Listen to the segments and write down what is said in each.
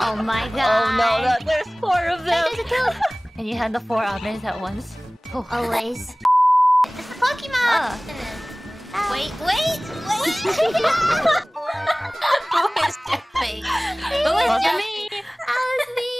Oh my god. Oh no, no, there's four of them. There's two. And you had the four others at once. Oh. Always. it's a Pokemon. Ah. Wait, wait, wait. Who is jumping? Who is Wasn't jumping? That was me.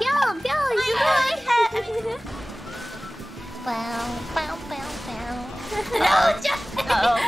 Yo, yo, you good? Bow, bow, bow, bow. No, just. Uh-oh. Oh,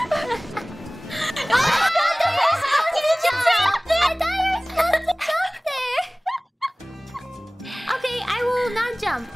will not jump.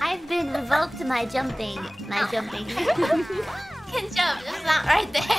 I've been revoked my jumping. My oh. jumping. can jump, just not right there.